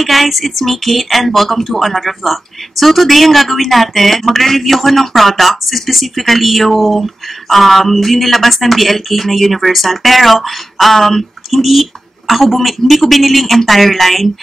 Hi guys, it's me Kate and welcome to another vlog. So today ang gagawin natin, magre-review ko ng products, specifically yung um, nilabas ng BLK na Universal. Pero um, hindi ako hindi ko biniling entire line.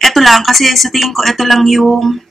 Ito lang kasi sa tingin ko ito lang yung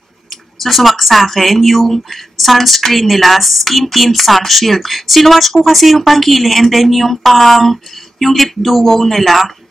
susuwak sa akin, yung sunscreen nila, Skin Tint Sun Shield. Sinuwatch ko kasi yung pangkili and then yung pang yung lip duo nila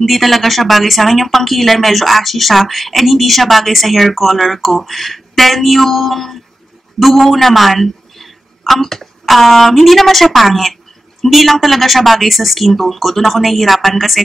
hindi talaga siya bagay sa akin. Yung pangkilay, medyo ashy siya, and hindi siya bagay sa hair color ko. Then, yung duo naman, um, um, hindi naman siya pangit. Hindi lang talaga siya bagay sa skin tone ko. Doon ako nahihirapan kasi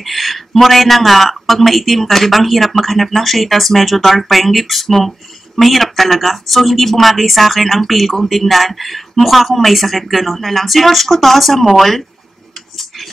morena nga, pag maitim ka, di ba, ang hirap maghanap ng shade, tapos medyo dark pa yung lips mo. Mahirap talaga. So, hindi bumagay sa akin ang pale kong tingnan. Mukha kong may sakit, ganun na lang. Sinuch ko to sa mall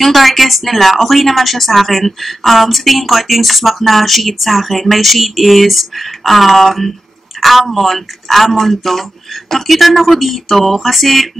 yung darkest nila, okay naman siya sa akin. Um, sa tingin ko, ito yung suswak na shade sa akin. My shade is um, almond. Almond to. Nakita na ko dito kasi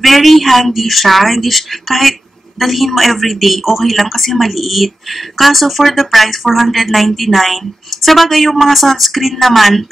very handy siya. Hindi siya, kahit dalhin mo everyday, okay lang kasi maliit. Kaso for the price, 499. Sa bagay, yung mga sunscreen naman,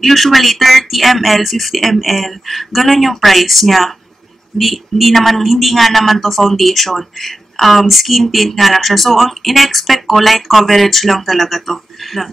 usually 30 ml, 50 ml. Ganon yung price niya. Hindi, hindi naman, hindi nga naman to foundation. Um, skin tint nga lang siya. So, ang in-expect ko, light coverage lang talaga to.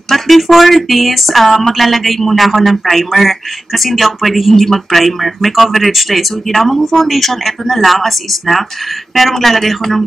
But before this, uh, maglalagay muna ako ng primer. Kasi hindi ako pwede hindi mag-primer. May coverage to eh. So, hindi na ako mag-foundation. Ito na lang, as is na. Pero maglalagay ako ng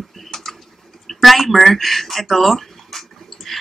primer. Ito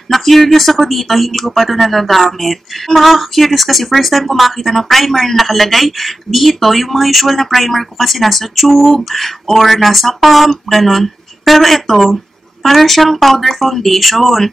na-curious ako dito, hindi ko pa ito nagagamit. Nakaka-curious kasi first time ko makita ng primer na nakalagay dito, yung mga usual na primer ko kasi nasa tube or nasa pump, ganun. Pero ito, parang siyang powder foundation.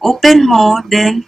Open mo, then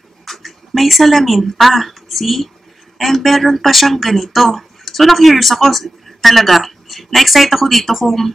may salamin pa. See? And meron pa siyang ganito. So, na-curious ako talaga. Na-excite ako dito kung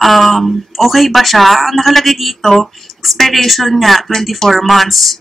um, okay ba siya. Ang nakalagay dito, expiration niya, 24 months.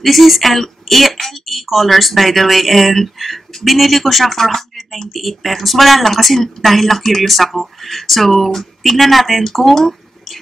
This is L LA colors, by the way, and binili ko siya for 198 pesos. Wala lang, kasi dahil na-curious ako. So, tignan natin kung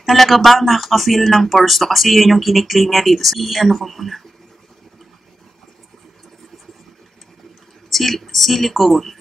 talaga ba nakaka-feel ng pores to, kasi yun yung kiniklaim niya dito. I-ano ko muna. Sil silicone.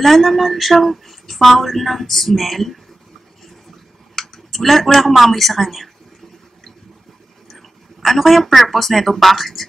Wala naman siyang foul ng smell. Wala, wala akong mamoy sa kanya. Ano kayang purpose nito? Bakit?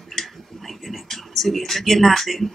Ay, ganito. Sige, lagyan natin.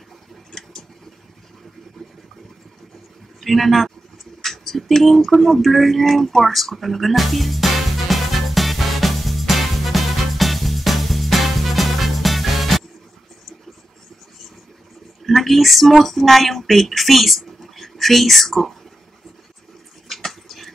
Tingnan natin. Sa tingin ko na blur na yung pores ko talaga. Na-feel. Naging smooth nga yung face. Face ko.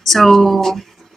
So,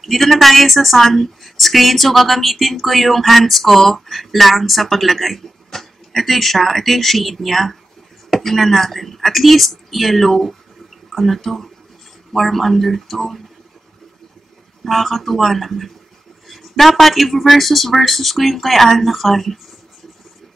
dito na tayo sa sunscreen. So, gagamitin ko yung hands ko lang sa paglagay. Ito yung siya. Ito yung shade niya. Tingnan natin. At least, yellow. Ano to? Warm undertone. Nakakatuwa naman. Dapat, i-versus versus ko yung kay Anakan.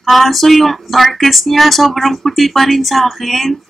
Kaso, yung darkest niya, sobrang puti pa rin sa akin.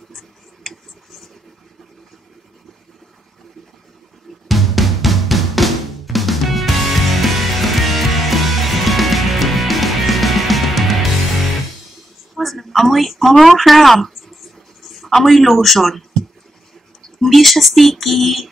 Amoy siya. Amoy lotion. Hindi siya sticky.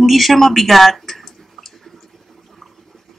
Hindi siya mabigat.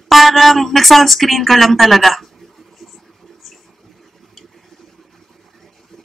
Parang nag-sunscreen ka lang talaga.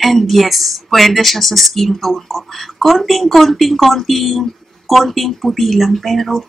And yes, pwede siya sa skin tone ko. Konting, konting, konting, konting puti lang. Pero,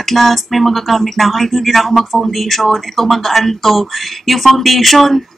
at last, may magagamit na. Kahit hindi na ako mag-foundation. Ito, magaan to. Yung foundation,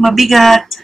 mabigat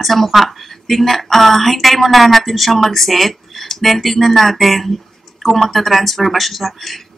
sa mukha. Tingnan, uh, hintayin muna natin siyang mag-set. Then, tignan natin kung magta-transfer ba siya sa,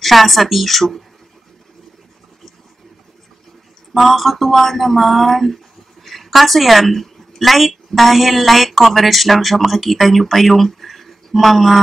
siya sa tissue. Nakakatuwa naman. Kaso yan, light, dahil light coverage lang siya, makikita nyo pa yung mga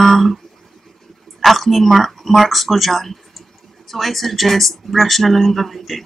acne mar marks ko dyan. So, I suggest, brush na lang yung gamitin.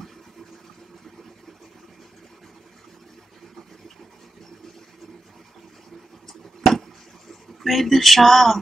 Pwede siya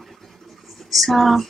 sa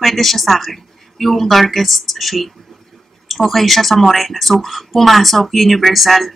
pwede siya sa akin. Yung darkest shade. Okay siya sa morena. So, pumasok, universal.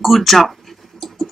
Good job.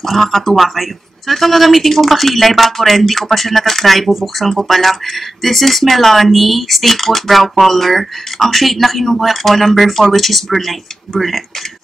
Makakatuwa kayo. So, itong gagamitin kong pakilay, bago rin, hindi ko pa siya natatry, bubuksan ko pa lang. This is Melanie Stay Put Brow Color. Ang shade na kinuha ko, number 4, which is brunette. Brunette.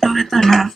So, ito na.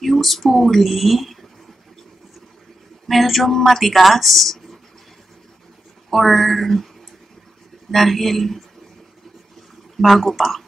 Yung spoolie, medyo matigas. Or, dahil bago pa.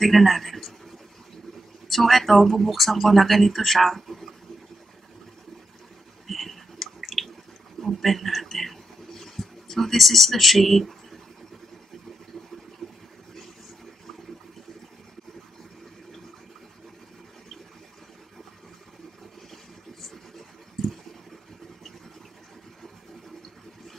Tignan natin. So, ito, bubuksan ko na ganito siya. Ayan. Open natin. So, this is the shade.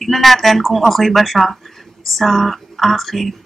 Tignan natin kung okay ba siya sa akin.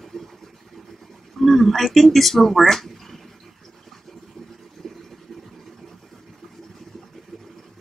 I think this will work.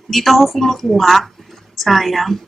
Dito ako kumukuha. Sayang.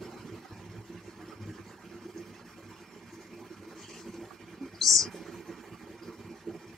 Oops.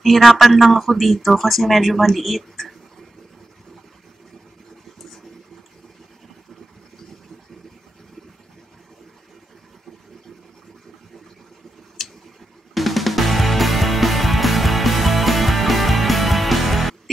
Nahirapan lang ako dito kasi medyo maliit.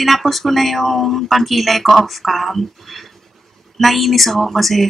Tinapos ko na yung pangkilay ko off cam. Naiinis ako kasi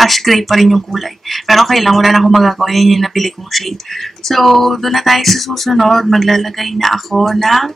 ash gray pa rin yung kulay. Pero okay lang, wala na akong magagawa. Yan yung nabili kong shade. So, doon na tayo sa susunod. Maglalagay na ako ng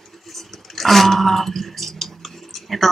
um, ito.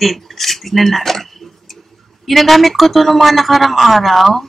Tip. Tignan natin. Ginagamit ko to ng mga nakarang araw.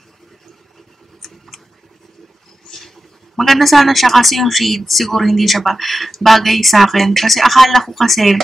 Maganda sana siya kasi yung shade, siguro hindi siya ba bagay sa akin. Kasi akala ko kasi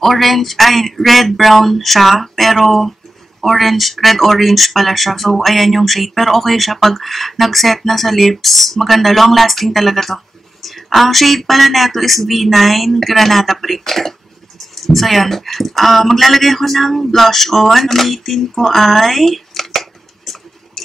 orange, ay, red-brown siya, pero orange, red-orange pala siya. So, ayan yung shade. Pero okay siya pag nag-set na sa lips. Maganda, long-lasting talaga to. Ang shade pala neto is V9 Granada Brick. So, yan. Uh, maglalagay ako ng blush on. Gamitin ko ay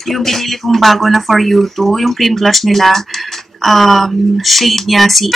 yung binili kong bago na For You 2, yung cream blush nila, um, shade niya si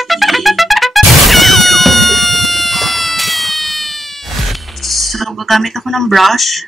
So, gagamit ako ng brush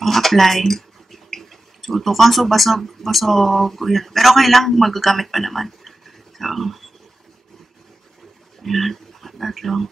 pang apply. So, ito kaso basog, basog, yan. Pero okay lang, magagamit pa naman. So, yan. Tatlo.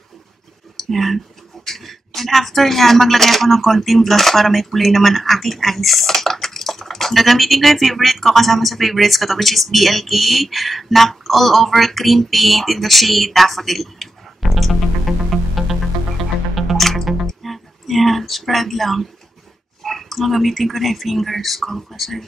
Yan. And after yan, maglagay ako ng konting blush para may kulay naman ang aking eyes. Gagamitin ko yung favorite ko kasama sa favorites ko to, which is BLK Knock All Over Cream Paint in the shade Daffodil. Yan, yan spread lang. Gagamitin ko na yung fingers ko kasi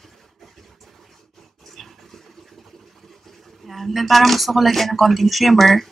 yan. Then parang gusto ko lagyan ng konting shimmer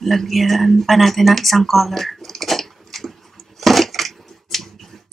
lagyan pa natin ng isang color.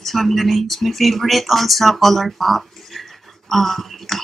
So, I'm gonna use my favorite also, Color Pop. Um, ito.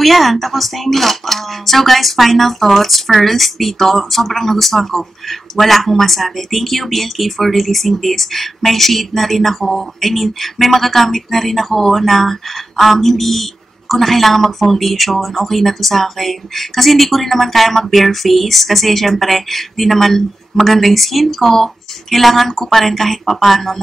So, yan. Tapos na yung look. Um, so, guys, final thoughts. First, dito, sobrang nagustuhan ko. Wala akong masabi. Thank you, BLK, for releasing this. May shade na rin ako. I mean, may magagamit na rin ako na um, hindi ko na kailangan mag-foundation, okay na to sa akin. Kasi hindi ko rin naman kaya mag-bare face kasi syempre, hindi naman maganda yung skin ko. Kailangan ko pa rin kahit papano na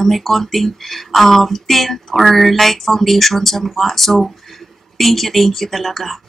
may konting um, tint or light foundation sa mukha. So, thank you, thank you talaga.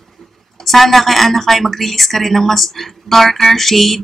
Sana kay Ana kay mag-release ka rin ng mas darker shade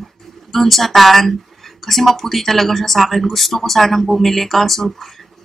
dun sa tan. Kasi maputi talaga siya sa akin. Gusto ko sanang bumili kaso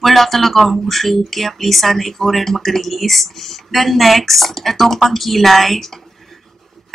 wala talaga akong shade. Kaya please, sana ikaw rin mag-release. Then next, itong pangkilay.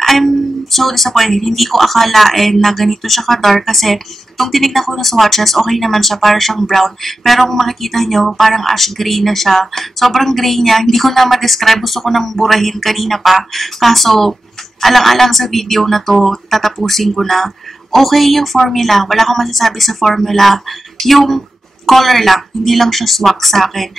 I'm so disappointed. Hindi ko akalain na ganito siya ka-dark kasi itong tinignan ko na swatches, okay naman siya, para siyang brown. Pero kung makikita nyo, parang ash gray na siya. Sobrang gray niya. Hindi ko na ma-describe. Gusto ko nang burahin kanina pa. Kaso, alang-alang sa video na to, tatapusin ko na. Okay yung formula. Wala akong masasabi sa formula. Yung color lang. Hindi lang siya swak sa akin.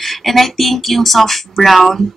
And I think yung soft brown,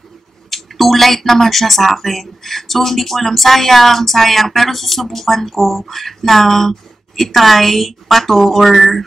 too light naman siya sa akin. So, hindi ko alam, sayang, sayang. Pero susubukan ko na itry pa to or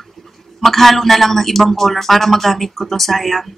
maghalo na lang ng ibang color para magamit ko to, sayang.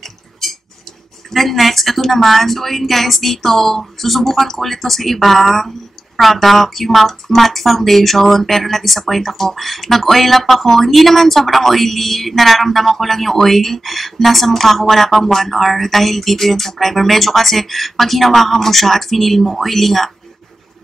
Then next, ito naman. So, guys, dito, susubukan ko ulit to sa ibang product, yung matte, matte foundation, pero na-disappoint ako. Nag-oil up ako. Hindi naman sobrang oily. Nararamdaman ko lang yung oil. Nasa mukha ko wala pang 1 hour dahil dito yun sa primer. Medyo kasi pag hinawakan mo siya at finil mo, oily nga.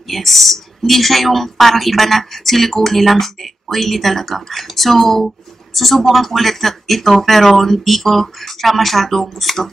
Yes. Hindi siya yung parang iba na silicone lang. Hindi. Oily talaga. So, susubukan ko ulit ito pero hindi ko siya masyadong gusto.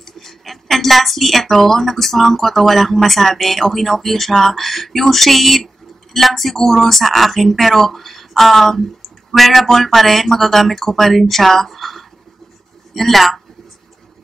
And lastly, ito, nagustuhan ko to wala akong masabi. Okay na okay siya. Yung shade lang siguro sa akin, pero um, wearable pa rin, magagamit ko pa rin siya. Yun lang.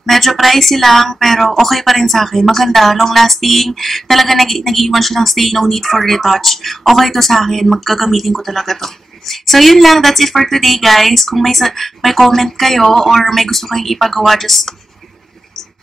Medyo pricey lang, pero okay pa rin sa akin. Maganda, long-lasting. Talaga nag nag-iwan siya ng stay, no need for retouch. Okay to sa akin, magkagamitin ko talaga to. So, yun lang. That's it for today, guys. Kung may, may comment kayo or may gusto kayong ipagawa, just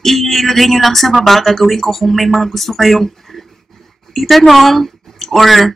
ilagay nyo lang sa baba. Gagawin ko kung may mga gusto kayong itanong or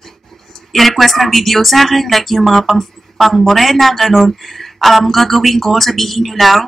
i-request na video sa akin, like yung mga pang, pang morena, ganun. Um, gagawin ko, sabihin nyo lang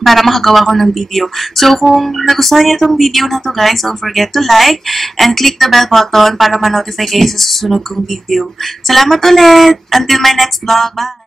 para makagawa ko ng video. So, kung nagustuhan niyo itong video na to guys, don't forget to like and click the bell button para ma-notify kayo sa susunod kong video. Salamat ulit! Until my next vlog, bye!